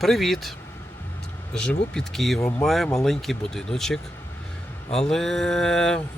Привіт! Живу під Києвом, маю маленький будиночок, але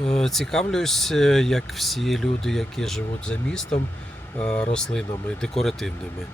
е, цікавлюсь, е, як всі люди, які живуть за містом, е, рослинами декоративними.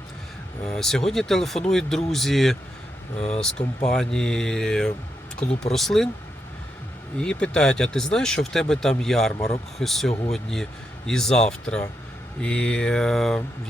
Сьогодні телефонують друзі з компанії Клуб рослин і питають: а ти знаєш, що в тебе там ярмарок сьогодні і завтра? І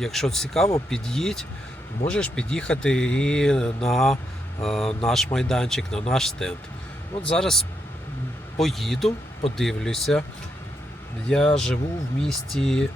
якщо цікаво, під'їдь, можеш під'їхати і на е, наш майданчик, на наш стенд. От зараз поїду, подивлюся. Я живу в місті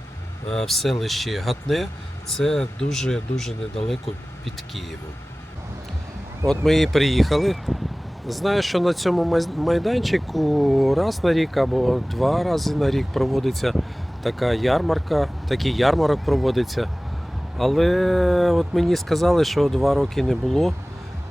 е, в селищі Гатне. Це дуже-дуже недалеко під Києвом. От ми і приїхали. Знаю, що на цьому майданчику раз на рік або два рази на рік проводиться така ярмарка, такий ярмарок проводиться. Але от мені сказали, що два роки не було,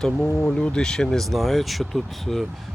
тому люди ще не знають, що тут е,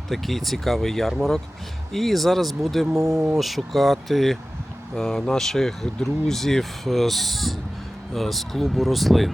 такий цікавий ярмарок. І зараз будемо шукати е, наших друзів е, з, з клубу рослин.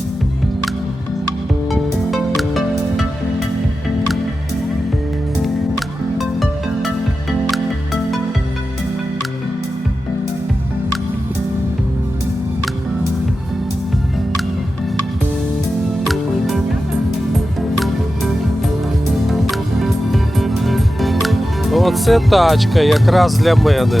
Оце тачка якраз для мене.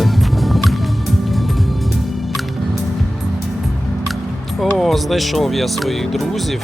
О, знайшов я своїх друзів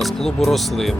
е, з клубу рослин.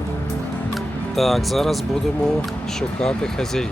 Так, зараз будемо шукати хазяїв.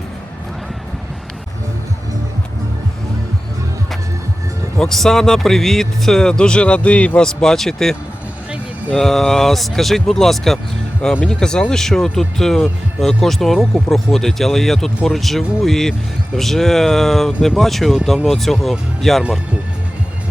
Оксана, привіт! Е, Дуже радий вас бачити. Е, Скажіть, будь ласка, е, мені казали, що тут е, кожного року проходить, але я тут поруч живу і вже не бачу давно цього ярмарку.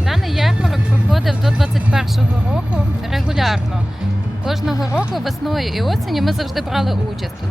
Даний ярмарок проходив до 21-го року регулярно. Кожного року весною і осінню ми завжди брали участь тут.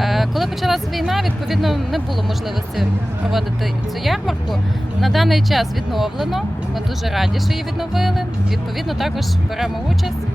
Е, Коли почалася війна, відповідно не було можливості проводити цю ярмарку. На даний час відновлено. Ми дуже раді, що її відновили. Відповідно, також беремо участь.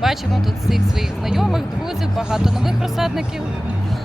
Бачимо тут всіх своїх знайомих, друзів, багато нових розсадників.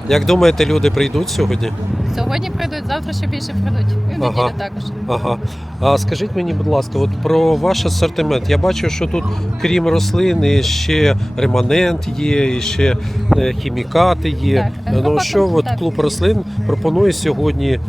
Як думаєте, люди прийдуть сьогодні? Сьогодні прийдуть, завтра ще більше прийдуть. І в Ага. також. Ага. А скажіть мені, будь ласка, от про ваш асортимент. Я бачу, що тут, крім рослин, і ще реманент є, і ще е, хімікати є. Так, ну група що кон- от так. клуб рослин пропонує сьогодні, е,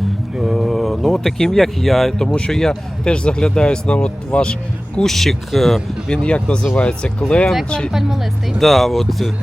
ну таким як я, тому що я теж заглядаюсь на от ваш кущик. е, Він як називається? Клен? Це клен пальмолистий. Да, от. е,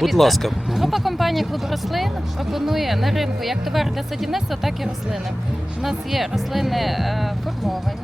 Будь ласка. Група компанії Клуб рослин пропонує на ринку як товар для садівництва, так і рослини. У нас є рослини е, формовані,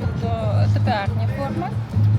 тобто типіарні форми.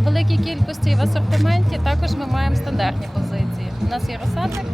В великій кількості в асортименті також ми маємо стандартні позиції. У нас є розсадник,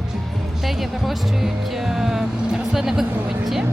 де є вирощують е, рослини в ґрунті.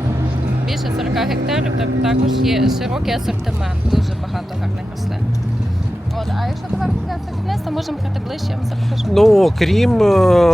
Більше 40 гектарів, так також є широкий асортимент, дуже багато гарних рослин. От, а якщо товар для садівництва, можемо прийти ближче, я вам все покажу. Ну, крім е,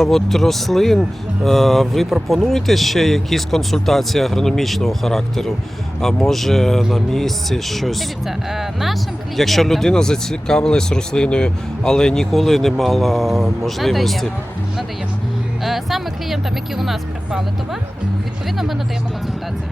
от, рослин, е, ви пропонуєте ще якісь консультації агрономічного характеру? А може на місці щось? Дивіться, е, нашим клієнтам Якщо людина зацікавилась рослиною, але ніколи не мала можливості. надаємо, надаємо. Саме клієнтам, які у нас придбали товар, відповідно ми надаємо консультації.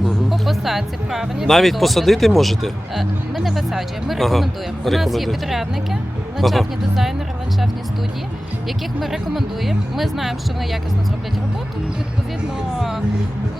Мгм. По посадці правильні. Навіть по посадити можете? Е, Ми не висаджуємо, ми Ага, рекомендуємо. У нас є підрядники, ландшафтні дизайнери, ландшафтні студії, яких ми рекомендуємо. Ми знаємо, що вони якісно зроблять роботу. Відповідно,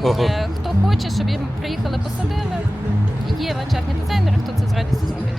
Ага. е, хто хоче, щоб їм приїхали, посадили. Є ландшафтні дизайнери, хто це з радістю зробить.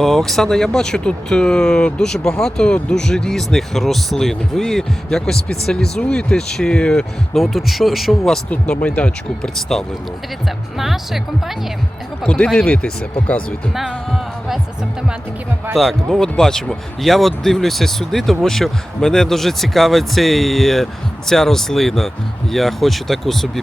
Е, Оксана, я бачу тут е, дуже багато дуже різних рослин. Ви якось спеціалізуєте чи ну тут що, що у вас тут на майданчику представлено? Дивіться, наша компанія, група Куди компаній, дивитися? Показуйте. на весь асортимент, який ми бачимо. Так, ну от бачимо. Я от дивлюся сюди, тому що мене дуже цікавить цей, е, ця рослина. Я хочу таку собі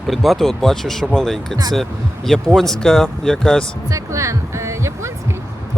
придбати. От бачу, що маленька. Це японська якась. Це клен японський,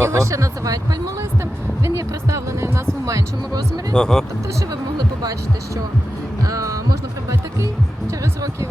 його Ага. ще називають пальмолистом. Він є представлений у нас в меншому розмірі. Ага. Тобто, що ви могли побачити, що е, можна придбати такий, через років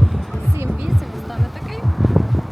7-8 стане такий.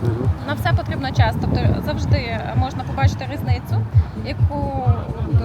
Мгм. На все потрібно час. Тобто завжди можна побачити різницю, яку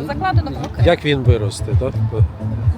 закладено в роки. Як він виросте, так?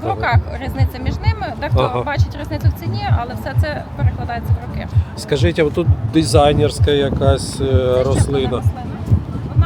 В руках різниця між ними. Дехто Ага. бачить різницю в ціні, але все це перекладається в роки. Скажіть, а тут дизайнерська якась е, Це рослина. щеплена Вона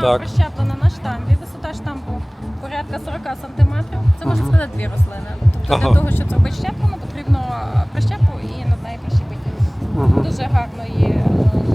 Так. прищеплена на штамбі. Висота штампу порядка 40 см. Це можна Мгм. сказати дві рослини. Тобто Ага. для того, щоб зробити щеплено, потрібно прищепу і над нею прищепити. Мгм. Дуже гарної е,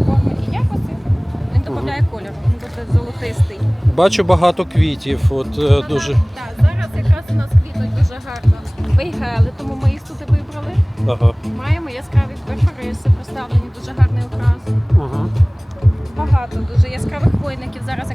форми і якості. Він додає кольору. Він буде золотистий. Бачу багато квітів. От е, дуже. Так, зараз якраз у нас квітнуть дуже гарно вейгели, тому ми їх тут і вибрали. Ага. Маємо яскраві перфориси, представлені дуже гарний окрас. Багато дуже яскравих хвойників. Зараз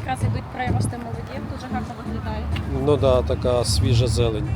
прирости молоді, дуже гарно виглядає. Ну да, така свіжа зелень.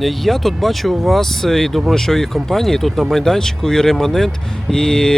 Я тут бачу у вас е, і думаю, що і компанії тут на майданчику і реманент, і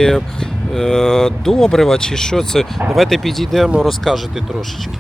е, добрива, чи що це. Давайте підійдемо, розкажете трошечки.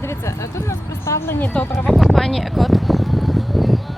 Дивіться, е, тут у нас представлені добрива компанії Екот.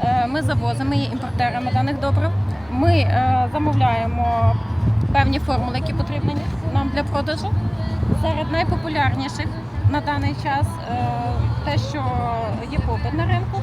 Е, Ми завозимо є імпортерами даних добрив. Ми замовляємо певні формули, які потрібні нам для продажу. Серед найпопулярніших на даний час е, те, що є попит на ринку,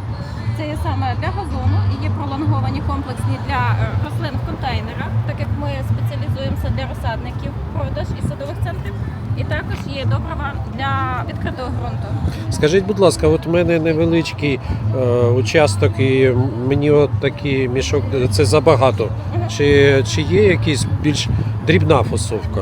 це є саме для газону і є пролонговані комплексні для е, рослин в контейнерах, так як ми спеціалізуємося для розсадників, продаж і садових центрів. І також є добрива для відкритого ґрунту. Скажіть, будь ласка, от у мене невеличкий е, участок, і мені от такий мішок це забагато. Чи, чи є якась більш дрібна фасовка?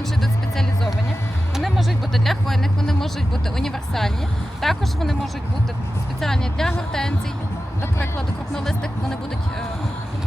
Вони вже йдуть спеціалізовані. Вони можуть бути для хвойних, вони можуть бути універсальні. Також вони можуть бути спеціальні для гортензій. До прикладу, крупнолистих вони будуть е,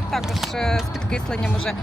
також е, з підкисленням уже. Е,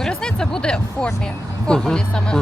Різниця буде в формі, в формулі саме.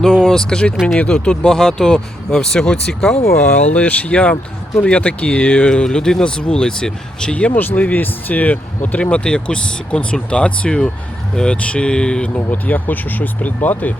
Ну, скажіть мені, тут багато е, всього цікавого, але ж я, ну я такий е, людина з вулиці. Чи є можливість е, отримати якусь консультацію? Чи ну от я хочу щось придбати?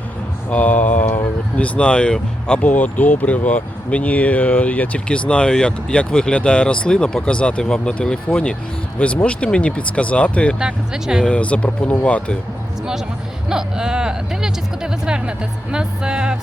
Не знаю, або добрива. Мені е, я тільки знаю, як, як виглядає рослина, показати вам на телефоні. Ви зможете мені підсказати, Так, звичайно. е, запропонувати? Зможемо. Ну, е, дивлячись, куди ви звернетесь, у нас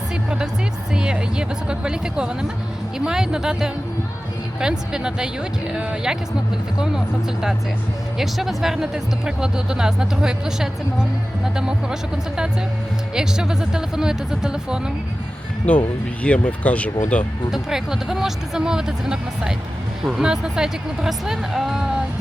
всі продавці всі є висококваліфікованими і мають надати, в принципі, надають е, якісну кваліфіковану консультацію. Якщо ви звернетесь, до прикладу, до нас на торговій площадці, ми вам надамо хорошу консультацію. Якщо ви зателефонуєте за телефоном, Ну, є, ми вкажемо, да. До прикладу, ви можете замовити дзвінок на сайт. У нас на сайті клуб рослин е,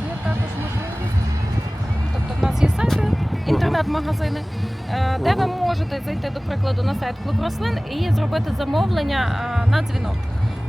є також можливість. Тобто в нас є сайти, інтернет-магазини, е, де ви можете зайти, до прикладу, на сайт клуб рослин і зробити замовлення на дзвінок.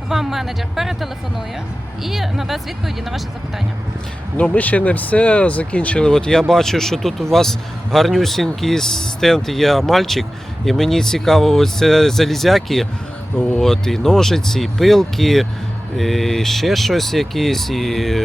Вам менеджер перетелефонує і надасть відповіді на ваші запитання. Ну, ми ще не все закінчили. От я бачу, що тут у вас гарнюсінький стенд є мальчик, і мені цікаво, це залізяки, от, і ножиці, і пилки, і ще щось якісь, і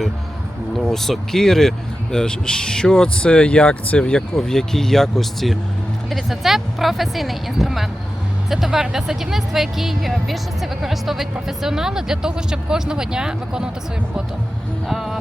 ну, сокири. Е, Що це, як це, в якій якості? Дивіться, це професійний інструмент. Це товар для садівництва, який в більшості використовують професіонали для того, щоб кожного дня виконувати свою роботу.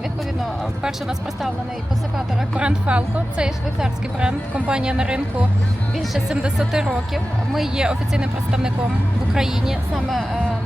Відповідно, перший у нас представлений по секаторах бренд Falco. Це є швейцарський бренд, компанія на ринку більше 70 років. Ми є офіційним представником в Україні, саме е,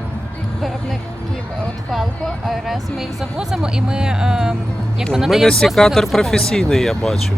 виробників от Falco, ARS. Ми їх завозимо і ми е, якби У мене секатор професійний, я бачу.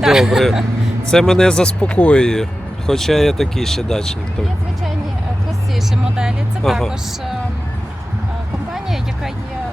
Так. Добре. Це мене заспокоює, хоча я такий ще дачник. Є звичайні е, простіші моделі. Це Ага. також е, е, компанія, яка є,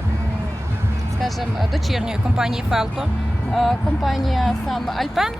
скажімо, дочірньою компанії. Е, Компанія сам Альпен,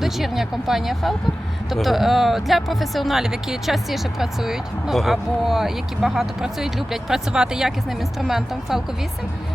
дочірня компанія Felco. Тобто е, для професіоналів, які частіше працюють, ну Ага. або які багато працюють, люблять працювати якісним інструментом Felco 8.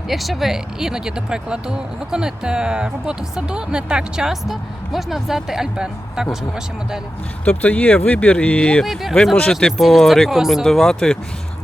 Якщо ви іноді, до прикладу, виконуєте роботу в саду не так часто, можна взяти Alpen, також Ага. хороші моделі. Тобто є вибір, і Є вибір, ви можете порекомендувати.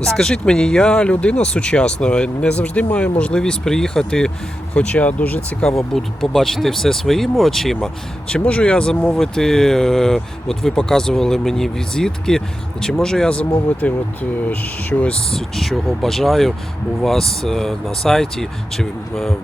Скажіть мені, я людина сучасна, не завжди маю можливість приїхати хоча дуже цікаво буде побачити все своїми очима. Чи можу я замовити, е, от ви показували мені візитки, чи можу я замовити от е, щось, чого бажаю у вас е, на сайті, чи в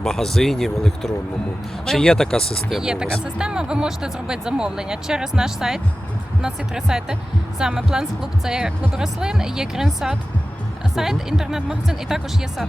магазині в електронному? Чи є така система? Є така система. Ви можете зробити замовлення через наш сайт. У нас є три сайти. Саме Plants Club – це клуб рослин, є Green сайт, інтернет-магазин і також є сад.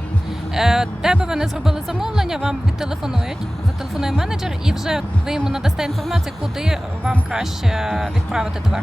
Е, Де би ви не зробили замовлення, вам відтелефонують, зателефонує менеджер, і вже ви йому надасте інформацію, куди вам краще відправити товар.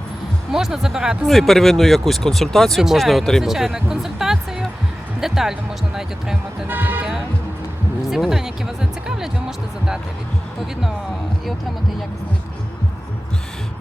Можна забирати Ну і первинну якусь консультацію можна отримати. Звичайно, консультацію детально можна навіть отримати, не тільки всі Ну, питання, які вас зацікавлять, ви можете задати відповідно і отримати якісну відповідь.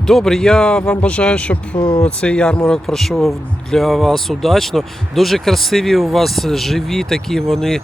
Добре, я вам бажаю, щоб е, цей ярмарок пройшов для вас удачно. Дуже красиві у вас живі такі вони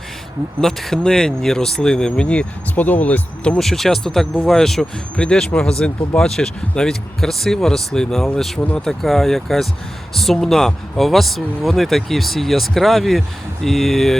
натхненні рослини. Мені сподобалось, тому що часто так буває, що прийдеш в магазин, побачиш навіть красива рослина, але ж вона така якась сумна. А у вас вони такі всі яскраві, і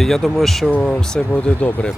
я думаю, що все буде добре.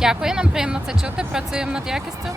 Дякую, нам приємно це чути. Працюємо над якістю.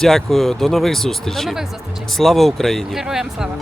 Дякую, до нових До нових зустрічей. Слава Україні! Героям слава!